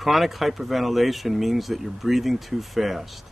Chronic hyperventilation means that you're breathing too fast.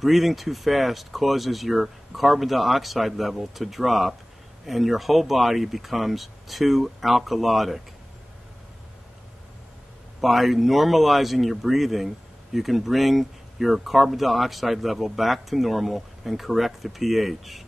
Breathing too fast causes your carbon dioxide level to drop and your whole body becomes too alkalotic. By normalizing your breathing, you can bring your carbon dioxide level back to normal and correct the pH.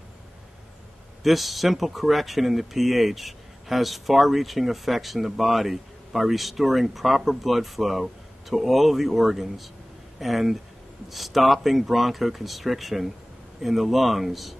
This simple correction in the pH has far reaching effects in the body by restoring proper blood flow to all of the organs and stopping bronchoconstriction in the lungs.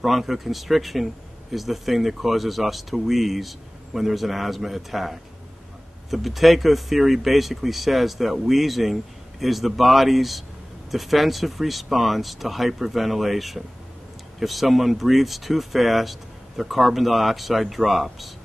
Bronchoconstriction is the thing that causes us to wheeze when there's an asthma attack. The Buteyko theory basically says that wheezing is the body's defensive response to hyperventilation. If someone breathes too fast, their carbon dioxide drops.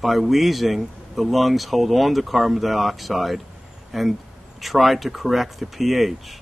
By wheezing, the lungs hold on to carbon dioxide and try to correct the pH.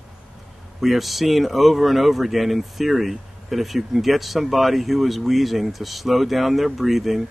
We have seen over and over again in theory that if you can get somebody who is wheezing to slow down their breathing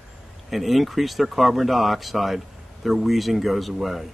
and increase their carbon dioxide, their wheezing goes away.